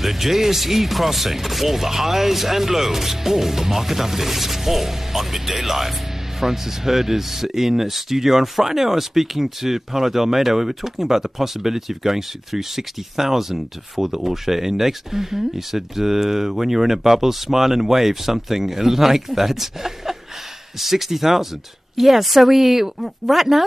The JSE Crossing. All the highs and lows. All the market updates. All on Midday Live. Francis Herd is in studio. On Friday, I was speaking to Paulo de Almeida. We were talking about the possibility of going through 60,000 for the All Share Index. Mm-hmm. He said, uh, when you're in a bubble, smile and wave, something like that. 60,000. Yeah, so we right now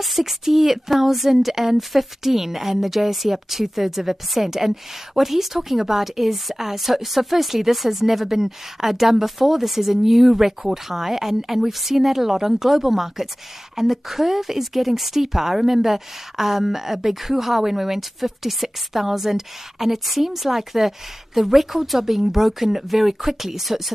sixty thousand and fifteen, and the JSE up two thirds of a percent. And what he's talking about is uh, so. So, firstly, this has never been uh, done before. This is a new record high, and and we've seen that a lot on global markets. And the curve is getting steeper. I remember um, a big hoo ha when we went to fifty six thousand, and it seems like the the records are being broken very quickly. So so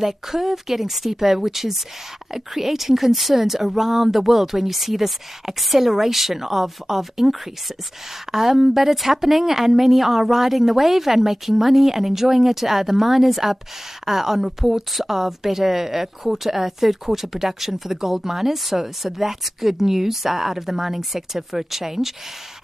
that curve getting steeper, which is uh, creating concerns around the world when you see this acceleration of, of increases. Um, but it's happening, and many are riding the wave and making money and enjoying it. Uh, the miners up uh, on reports of better uh, quarter, uh, third quarter production for the gold miners. So, so that's good news uh, out of the mining sector for a change.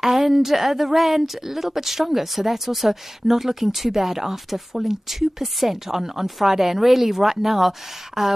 And the rand a little bit stronger, so that's also not looking too bad after falling two percent on on Friday. And really, right now,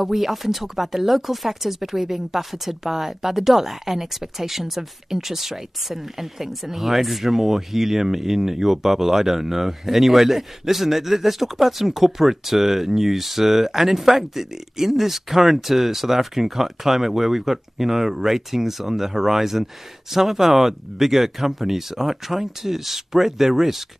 we often talk about the local factors, but we're being buffeted by by the dollar and expectations of interest rates and, and things in the Hydrogen US. or helium in your bubble? I don't know. Anyway, l- listen, let, us talk about some corporate uh, news. Uh, and in fact, in this current uh, South African cu- climate where we've got, you know, ratings on the horizon, some of our bigger companies are trying to spread their risk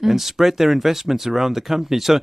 mm. and spread their investments around the company. So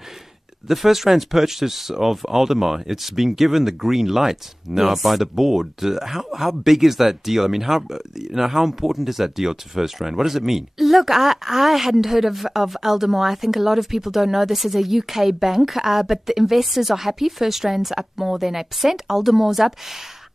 the FirstRand's purchase of Aldermore, it's been given the green light now yes. by the board. Uh, how how big is that deal? I mean, how you know how important is that deal to First FirstRand? What does it mean? Look, I, I hadn't heard of of Aldermore. I think a lot of people don't know this is a UK bank, uh, but the investors are happy. First FirstRand's up more than eight percent. Aldermore's up.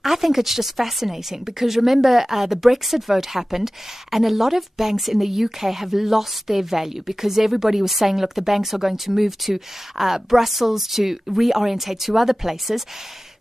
I think it's just fascinating because remember uh, the Brexit vote happened, and a lot of banks in the UK have lost their value because everybody was saying, look, the banks are going to move to uh, Brussels to reorientate to other places.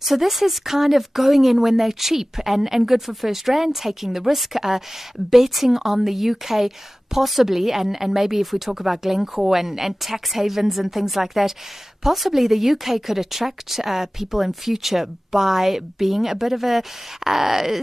So this is kind of going in when they're cheap and, and good for FirstRand, taking the risk, uh, betting on the UK possibly, and, and maybe if we talk about Glencore and, and tax havens and things like that, possibly the UK could attract uh, people in future by being a bit of a uh,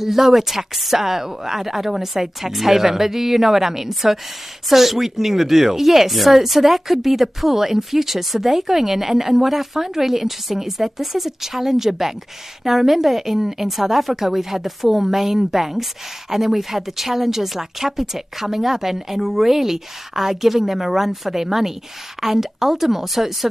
lower tax. Uh, I, I, don't want to say tax yeah. haven, but you know what I mean. So, so sweetening the deal. Yes. Yeah. So, so that could be the pull in future. So they're going in, and, and what I find really interesting is that this is a challenger bank. Now, remember in in South Africa we've had the four main banks, and then we've had the challengers like Capitec coming up and and really uh, giving them a run for their money. And Aldermore so, so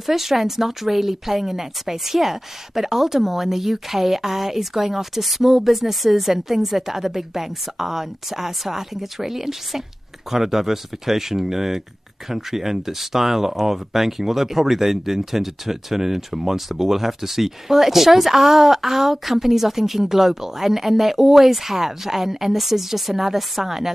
FirstRand's not really playing in that space here, but Aldermore in the UK uh, is going after small businesses and things that the other big banks aren't. Uh, so I think it's really interesting. Quite a diversification uh, country and style of banking. Although probably they intend to t- turn it into a monster, but we'll have to see. Well, it shows our our companies are thinking global, and, and they always have, and, and this is just another sign. A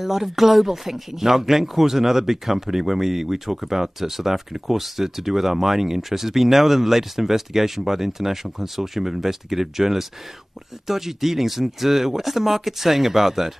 lot of global thinking. Here. Now, Glencore is another big company when we, we talk about uh, South Africa, of course, to, to, do with our mining interests. It's been nailed in the latest investigation by the International Consortium of Investigative Journalists. What are the dodgy dealings, and uh, what's the market saying about that?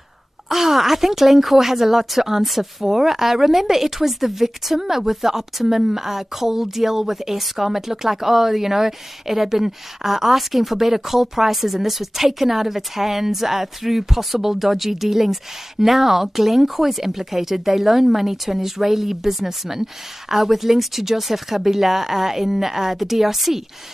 Ah, oh, I think Glencore has a lot to answer for. Uh, remember, it was the victim with the Optimum uh, coal deal with Eskom. It looked like, oh, you know, it had been uh, asking for better coal prices, and this was taken out of its hands uh, through possible dodgy dealings. Now, Glencore is implicated. They loaned money to an Israeli businessman uh, with links to Joseph Kabila uh, in the DRC.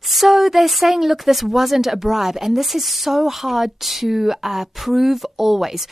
So they're saying, look, this wasn't a bribe, and this is so hard to uh, prove always.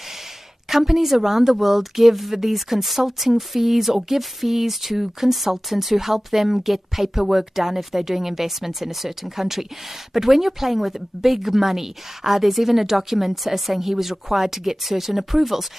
Companies around the world give these consulting fees or give fees to consultants who help them get paperwork done if they're doing investments in a certain country. But when you're playing with big money, uh, there's even a document uh, saying he was required to get certain approvals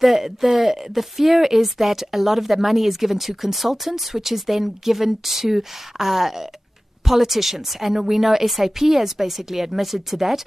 the the the fear is that a lot of the money is given to consultants, which is then given to uh, politicians. And we know SAP has basically admitted to that.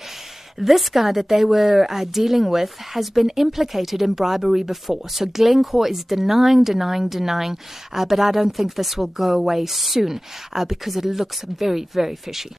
This guy that they were uh, dealing with has been implicated in bribery before. So Glencore is denying, denying, denying, uh, but I don't think this will go away soon uh, because it looks very, very fishy.